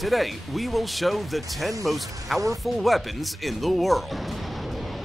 Today, we will show the 10 most powerful weapons in the world.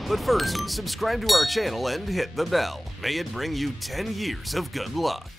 But first, subscribe to our channel and hit the bell. May it bring you 10 years of good luck.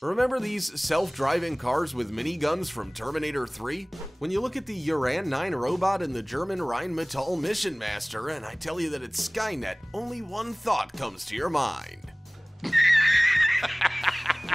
Remember these self-driving cars with miniguns from Terminator 3? When you look at the Uran 9 robot and the German Rheinmetall Mission Master and I tell you that it's Skynet, only one thought comes to your mind.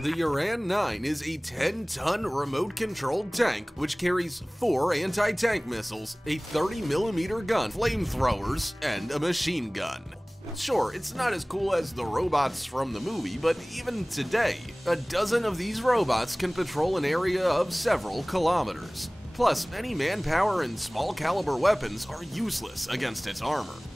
The Uran 9 is a 10-ton remote-controlled tank which carries four anti-tank missiles, a 30mm gun, flamethrowers, and a machine gun. Sure, it's not as cool as the robots from the movie, but even today, a dozen of these robots can patrol an area of several kilometers. Plus, any manpower and small caliber weapons are useless against its armor.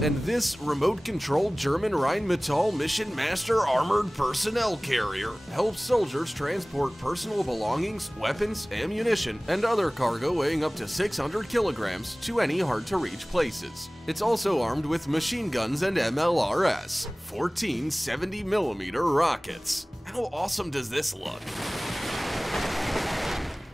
And this remote-controlled German Rheinmetall Mission Master Armored Personnel Carrier helps soldiers transport personal belongings, weapons, ammunition, and other cargo weighing up to 600 kilograms to any hard-to-reach places. It's also armed with machine guns and MLRS, 14 70mm rockets. How awesome does this look?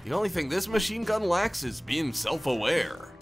The only thing this machine gun lacks is being self-aware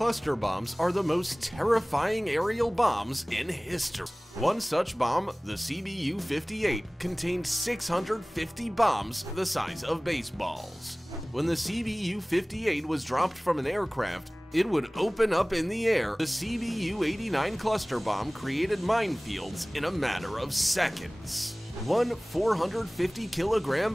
cluster bombs are the most terrifying aerial bombs in history. One such bomb, the CBU-58, contained 650 bombs the size of baseballs. When the CBU-58 was dropped from an aircraft, it would open up in the air. The CBU-89 cluster bomb created minefields in a matter of seconds. One 450 kilogram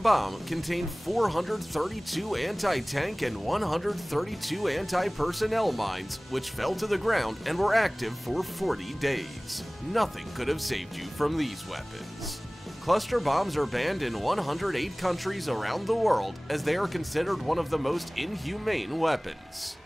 bomb contained 432 anti-tank and 132 anti-personnel mines, which fell to the ground and were active for 40 days. Nothing could have saved you from these weapons. Cluster bombs are banned in 108 countries around the world as they are considered one of the most inhumane weapons.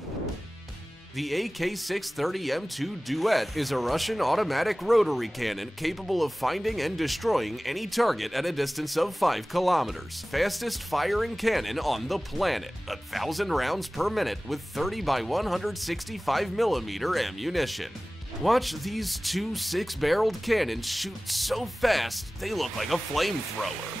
The AK-630M2 Duet is a Russian automatic rotary cannon capable of finding and destroying any target at a distance of 5 kilometers. Fastest firing cannon on the planet, a thousand rounds per minute with 30 by 165 millimeter ammunition. Watch these two six-barreled cannons shoot so fast they look like a flamethrower.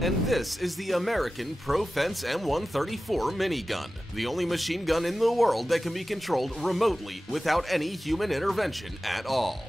And this is the American Profense M134 minigun, the only machine gun in the world that can be controlled remotely without any human intervention at all.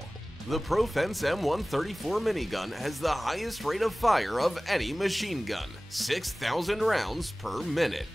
The Profense M134 minigun has the highest rate of fire of any machine gun, 6,000 rounds per minute.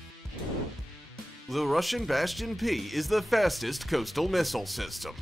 The Russian Bastion P is the fastest coastal missile system,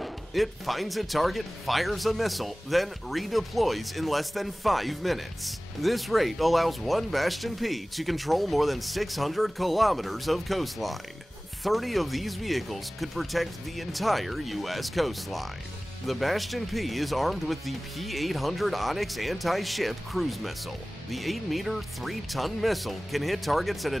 It finds a target, fires a missile, then redeploys in less than 5 minutes. This rate allows one Bastion P to control more than 600 kilometers of coastline. 30 of these vehicles could protect the entire US coastline. The Bastion P is armed with the P-800 Onyx anti-ship cruise missile. The 8-meter, 3-ton missile can hit targets at a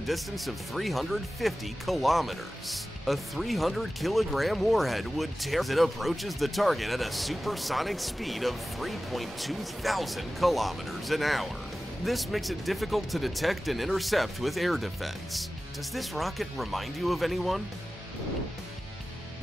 distance of 350 kilometers. A 300 kilogram warhead would tear as it approaches the target at a supersonic speed of 3.2 thousand kilometers an hour. This makes it difficult to detect and intercept with air defense. Does this rocket remind you of anyone?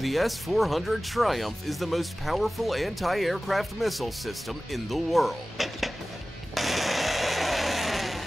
The S-400 Triumph is the most powerful anti-aircraft missile system in the world.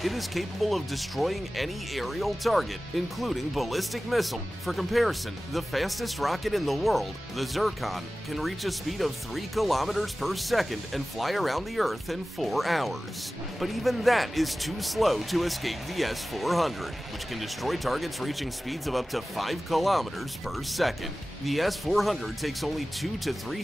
It is capable of destroying any aerial target, including ballistic missile. For comparison, the fastest rocket in the world, the Zircon, can reach a speed of 3 kilometers per second and fly around the Earth in 4 hours. But even that is too slow to escape the S-400, which can destroy targets reaching speeds of up to 5 kilometers per second. The S-400 takes only 2 to 3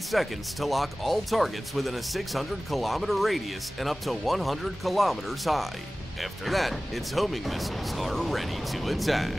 seconds to lock all targets within a 600 kilometer radius and up to 100 kilometers high. After that, its homing missiles are ready to attack.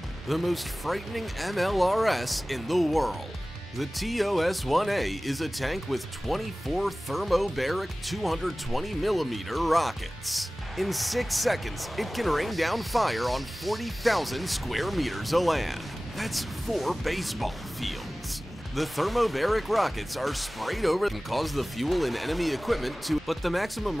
The most frightening MLRS in the world. The TOS-1A is a tank with 24 thermobaric 220mm rockets. In 6 seconds, it can rain down fire on 40,000 square meters of land. That's 4 baseball fields. The thermobaric rockets are sprayed over and cause the fuel in enemy equipment to, but the maximum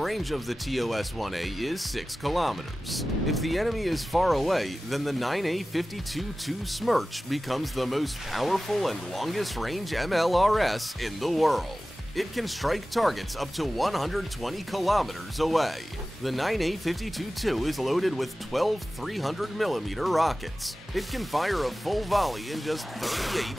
range of the TOS-1A is 6 kilometers. If the enemy is far away, then the 9A52-2 Smerch becomes the most powerful and longest range MLRS in the world. It can strike targets up to 120 kilometers away. The 9A52-2 is loaded with 12 300mm rockets. It can fire a full volley in just 38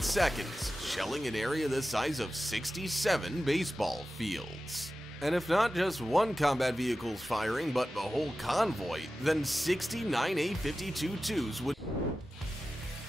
seconds, shelling an area the size of 67 baseball fields. And if not just one combat vehicle's firing, but the whole convoy, then 69 A52-2s would...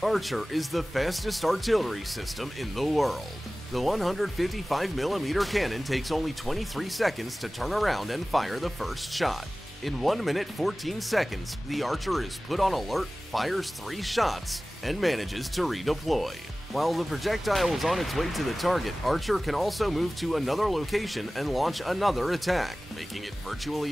Archer is the fastest artillery system in the world. The 155mm cannon takes only 23 seconds to turn around and fire the first shot. In 1 minute 14 seconds, the Archer is put on alert, fires 3 shots, and manages to redeploy. While the projectile is on its way to the target, Archer can also move to another location and launch another attack, making it virtually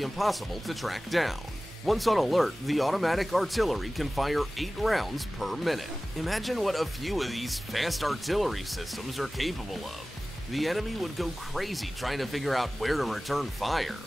impossible to track down. Once on alert, the automatic artillery can fire 8 rounds per minute. Imagine what a few of these fast artillery systems are capable of. The enemy would go crazy trying to figure out where to return fire.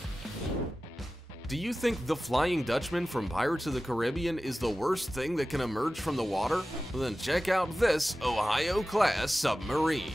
Do you think the Flying Dutchman from Pirates of the Caribbean is the worst thing that can emerge from the water? Then check out this Ohio-class submarine.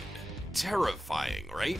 Terrifying, right?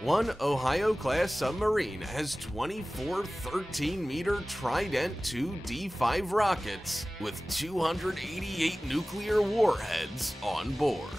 One Ohio-class submarine has 24 13-meter Trident II D5 rockets with 288 nuclear warheads on board.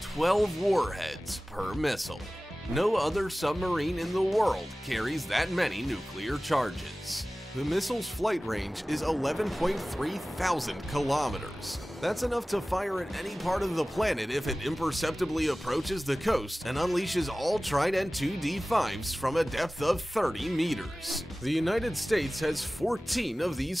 12 warheads per missile. No other submarine in the world carries that many nuclear charges. The missile's flight range is 11.3 thousand kilometers. That's enough to fire at any part of the planet if it imperceptibly approaches the coast and unleashes all Trident 2D5s from a depth of 30 meters. The United States has 14 of these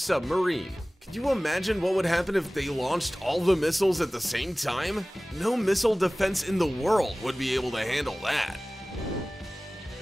submarines. Can you imagine what would happen if they launched all the missiles at the same time? No missile defense in the world would be able to handle that.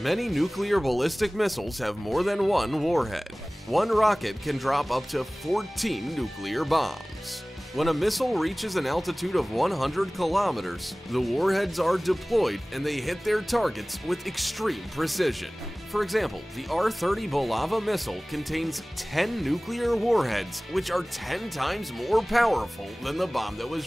Many nuclear ballistic missiles have more than one warhead. One rocket can drop up to 14 nuclear bombs. When a missile reaches an altitude of 100 kilometers, the warheads are deployed and they hit their targets with extreme precision. For example, the R-30 Bulava missile contains 10 nuclear warheads, which are 10 times more powerful than the bomb that was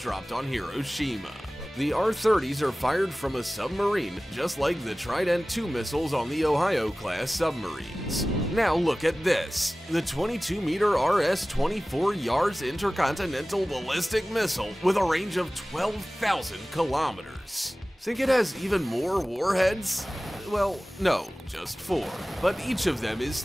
dropped on Hiroshima. The R-30s are fired from a submarine, just like the Trident II missiles on the Ohio-class submarines. Now look at this. The 22-meter RS-24 Yars intercontinental ballistic missile with a range of 12,000 kilometers. Think it has even more warheads? Well, no, just four. But each of them is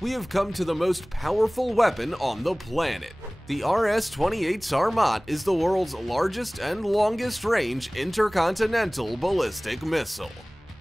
we have come to the most powerful weapon on the planet. The RS-28 Sarmat is the world's largest and longest range intercontinental ballistic missile.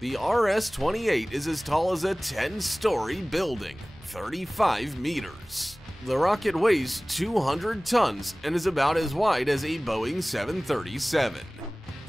The RS-28 is as tall as a 10-story building, 35 meters. The rocket weighs 200 tons and is about as wide as a Boeing 737.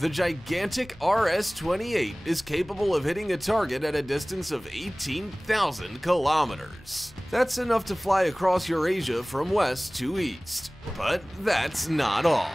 The gigantic RS-28 is capable of hitting a target at a distance of 18,000 kilometers. That's enough to fly across Eurasia from west to east. But that's not all.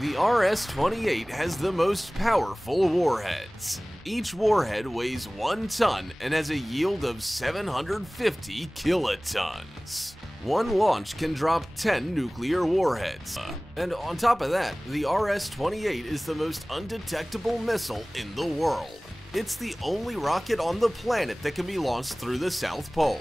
The RS-28 has the most powerful warheads. Each warhead weighs 1 ton and has a yield of 750 kilotons. One launch can drop 10 nuclear warheads. And on top of that, the RS-28 is the most undetectable missile in the world. It's the only rocket on the planet that can be launched through the South Pole.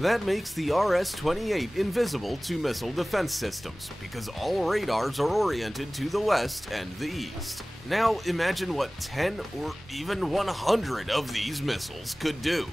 That makes the RS-28 invisible to missile defense systems, because all radars are oriented to the west and the east. Now imagine what 10 or even 100 of these missiles could do.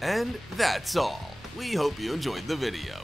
And that's all. We hope you enjoyed the video.